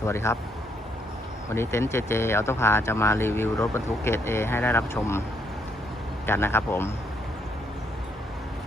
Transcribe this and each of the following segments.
สวัสดีครับ วันนี้เต็นท์เจเจออโต้คาจะมารีวิวรถบรรทุกเกรด A ให้ได้รับชมกันนะครับผม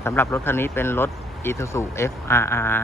สำหรับรถคันนี้เป็นรถ Isuzu FRR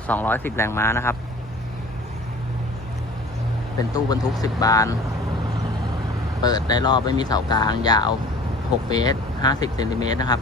210 แรงม้านะครับ เป็นตู้บรรทุก 10 บาน เปิดได้รอบไม่มีเสากลาง ยาว6เมตร50เซนติเมตรนะครับ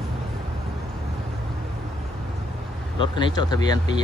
รถคันนี้จดทะเบียนปี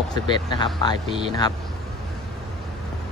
61 นะครับ ปลายปีนะครับ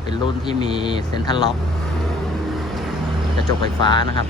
เป็นรุ่นที่มีเซ็นทรัลล็อกกระจกไฟฟ้านะครับ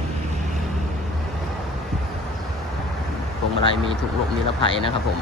พวงมาลัยมีถุงลมนิรภัยนะครับผม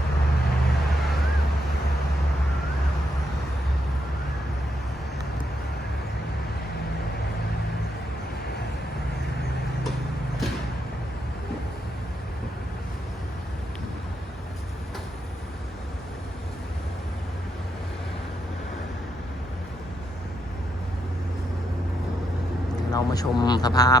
เรามาชมสภาพ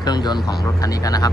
เครื่องยนต์ของรถคันนี้กันนะครับ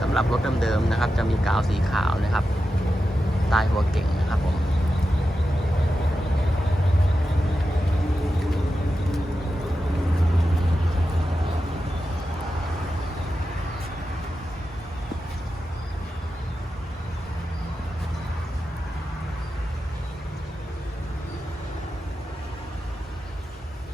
สำหรับรถเดิมๆนะครับ จะมีกาวสีขาวนะครับ ใต้หัวเก่งนะครับผม เ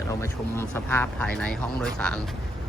ดี๋ยวเรามาชมสภาพภายในห้องโดยสาร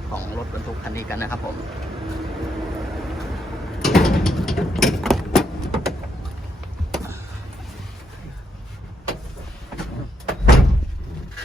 ของรถบรรทุกคันนี้กันนะครับผม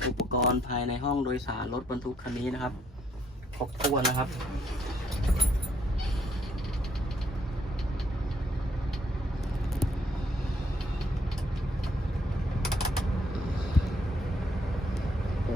อุปกรณ์ภายในห้องโดยสารรถบรรทุกคันนี้นะครับ ครบถ้วนนะครับ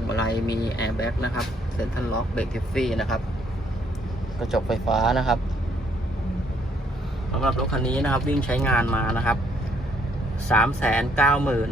มาลัยมีแอร์แบ็กนะครับ เซ็นทรัลล็อกเบรกเทฟฟี่นะครับ กระจกไฟฟ้านะครับสำหรับรถคันนี้นะครับวิ่งใช้งานมานะครับสามแสนเก้าหมื่น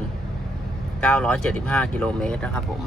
เก้าร้อยเจ็ดสิบห้ากิโลเมตรนะครับผม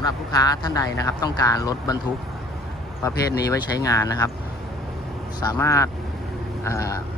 ำหรับลูกค้าท่านใดนะครับ ต้องการรถบรรทุกประเภทนี้ไว้ใช้งานนะครับ สามารถ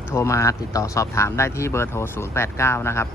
โทรมาติดต่อสอบถามได้ที่เบอร์โทร 089 นะครับ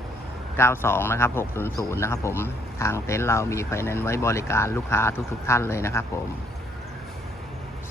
91 92 นะครับ 600 นะครับผมทางเต็นท์เรามีไฟแนนซ์ไว้บริการลูกค้าทุก ๆทท่านเลยนะครับผม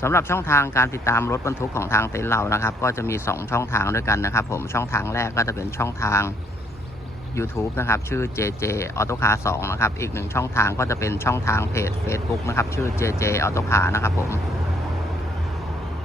สำหรับช่องทางการติดตามรถบรรทุกของทางเต็นท์เรานะครับ ก็จะมี 2 ช่องทางด้วยกันนะครับ ผมช่องทางแรกก็จะเป็นช่องทาง YouTube นะครับ ชื่อ JJ Auto Car 2นะครับ อีกหนึ่งช่องทางก็จะเป็นช่องทางเพจ Facebook นะครับ ชื่อ JJ Auto Car นะครับผม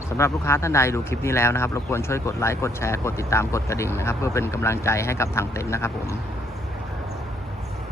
สำหรับลูกค้าท่านใดดูคลิปนี้แล้วนะครับรบกวนช่วยกดไลค์กดแชร์กดติดตามกดกระดิ่งนะครับ เพื่อเป็นกำลังใจให้กับทางเต็นท์นะครับผม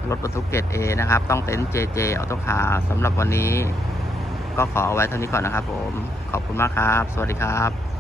รถบรรทุกเกรด A นะครับ ต้องเต็นท์ JJ Auto Car สำหรับวันนี้ ก็ขอเอาไว้เท่านี้ก่อนนะครับผม ขอบคุณมากครับ สวัสดีครับ